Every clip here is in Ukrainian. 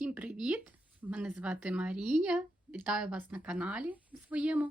Всім привіт! Мене звати Марія. Вітаю вас на каналі своєму.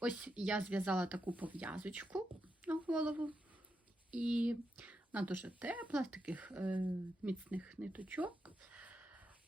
Ось я зв'язала таку пов'язочку на голову. І вона дуже тепла, з таких е, міцних ниточок.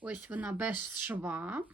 Ось вона без шва.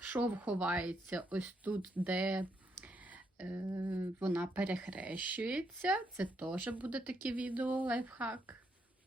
Шов ховається ось тут, де е, вона перехрещується. Це теж буде таке відео лайфхак.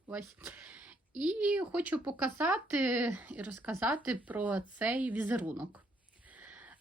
Ось. І хочу показати і розказати про цей візерунок.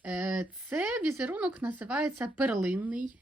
Е, Це візерунок називається перлинний.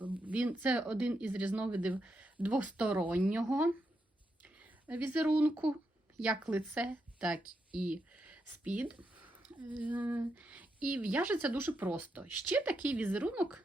Він, Це один із різновидів двостороннього візерунку, як лице, так і спід. Е, І в'яжеться дуже просто. Ще такий візерунок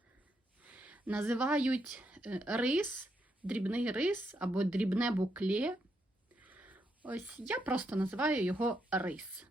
називають е, рис, дрібний рис або дрібне букле. Ось я просто називаю його рис.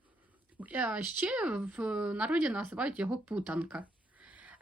Ще в народі називають його путанка.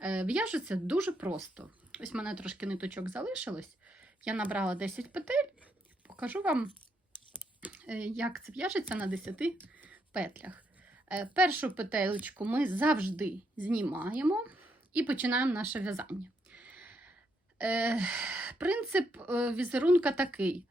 Е, В'яжеться дуже просто. Ось в мене трошки ниточок залишилось. Я набрала 10 петель, покажу вам, е, як це в'яжеться на 10 петлях. Е, Першу петелечку ми завжди знімаємо і починаємо наше в'язання. Е, Принцип е, візерунка такий: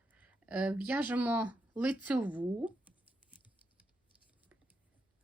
Е, в'яжемо лицьову,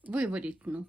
виворітну.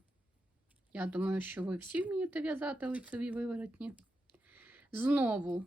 Я думаю, що ви всі вмієте в'язати лицеві виворотні. Знову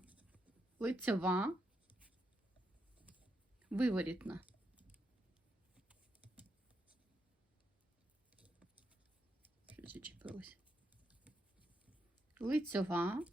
лицьова, виворітна. Щось зачепилося. Лицьова,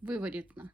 виворітна.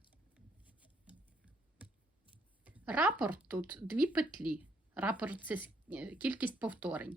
Рапорт тут дві петлі. Рапорт це е, кількість повторень.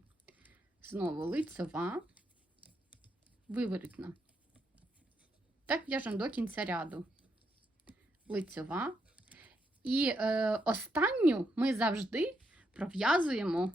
Знову лицьова, виворітна. Так в'яжемо до кінця ряду. Лицьова. І е, останню ми завжди пров'язуємо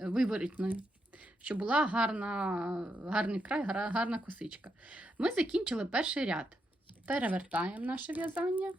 е, виворітною, щоб була гарна, гарний край, гарна косичка. Ми закінчили перший ряд. Перевертаємо наше в'язання.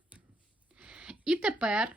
І тепер,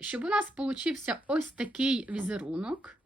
щоб у нас получився ось такий візерунок,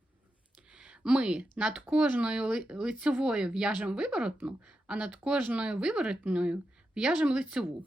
ми над кожною ли- лицьовою в'яжемо виворотну, а над кожною виворотною в'яжемо лицьову.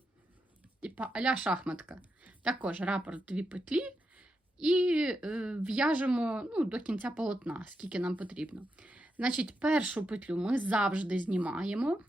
Типа аля шахматка. Також рапорт дві петлі і е, в'яжемо ну, до кінця полотна, скільки нам потрібно. Значить, першу петлю ми завжди знімаємо.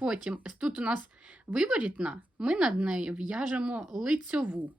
Потім, тут у нас виворітна, ми над нею в'яжемо лицьову.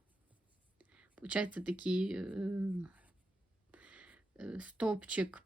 Получається такий е, е, стовпчик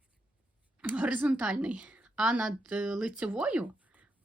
горизонтальний. А над е, лицьовою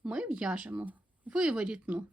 ми в'яжемо виворітну.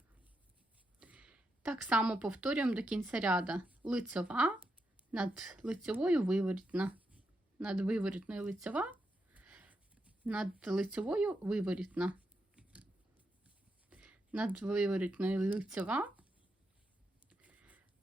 Так само повторюємо до кінця ряда. Лицьова, над лицьовою виворітна. Над виворітною лицьова, над лицьовою виворітна над виворітною лицьова,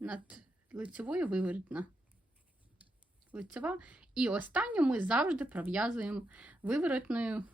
над лицьовою виворітна. Лицьова. І останню ми завжди пров'язуємо виворотною,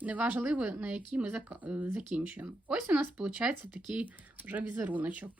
неважливо, на якій ми е, закінчуємо. Ось у нас виходить такий вже візеруночок.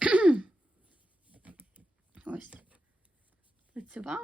Ось. Лицьова,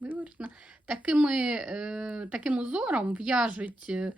виворотна. Такими, е, таким узором в'яжуть е,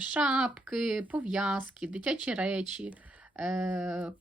шапки, пов'язки, дитячі речі, е,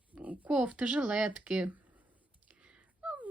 кофти, жилетки.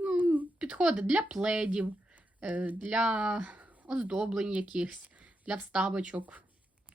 Ну, Підходить для пледів, е, для оздоблень якихось, для вставочок.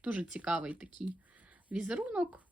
Дуже цікавий такий візерунок,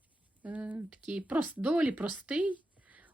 е, такий доволі простий.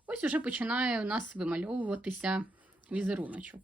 Ось уже починає у нас вимальовуватися візеруночок.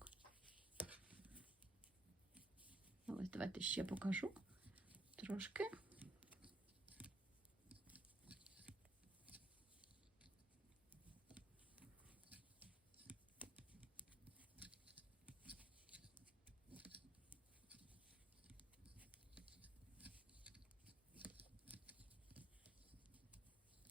Ось давайте ще покажу трошки.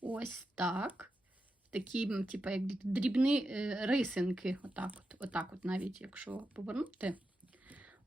Ось так. Такі, типу, як дрібні е, рисинки. Отак, от, отак от, навіть якщо повернути,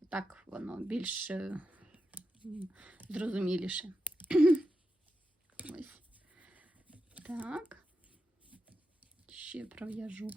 отак воно більш е, зрозуміліше. Ось. Так. Ще пров'яжу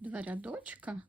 два рядочка.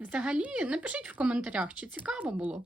Взагалі, напишіть в коментарях, чи цікаво було.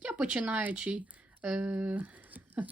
Я починаючий е,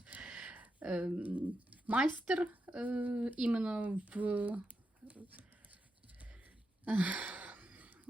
майстер е, іменно в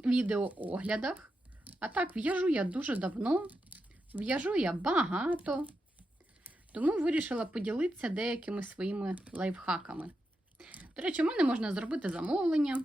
відеооглядах. А так, в'яжу я дуже давно, в'яжу я багато, тому вирішила поділитися деякими своїми лайфхаками. До речі, у мене можна зробити замовлення.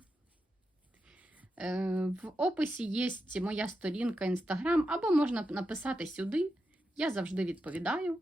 Е, В описі є моя сторінка Instagram, або можна написати сюди. Я завжди відповідаю.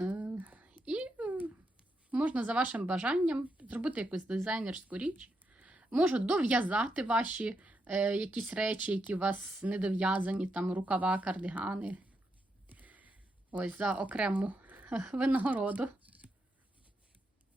Е, І е, можна за вашим бажанням зробити якусь дизайнерську річ. Можу дов'язати ваші е, якісь речі, які у вас не дов'язані, там рукава, кардигани. Ось за окрему винагороду.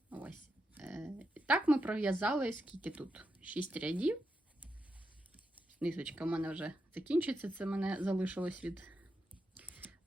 Ось. Е, так ми пров'язали, скільки тут? 6 рядів. Ниточка в мене вже закінчиться, це мене залишилось від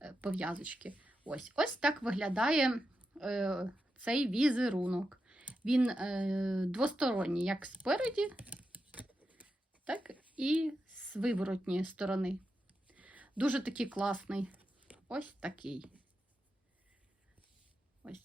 е, пов'язочки. Ось ось так виглядає е, цей візерунок. Він е, двосторонній, як спереді, так і з виворотньої сторони. Дуже такий класний. Ось такий. Ось.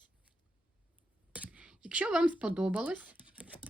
Якщо вам сподобалось,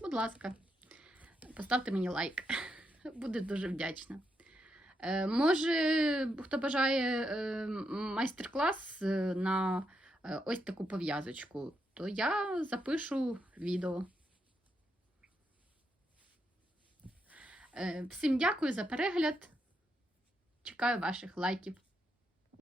будь ласка, поставте мені лайк. Буду дуже вдячна. Е, може, хто бажає е, майстер-клас е, на ось таку пов'язочку, то я запишу відео. Всім дякую за перегляд. Чекаю ваших лайків.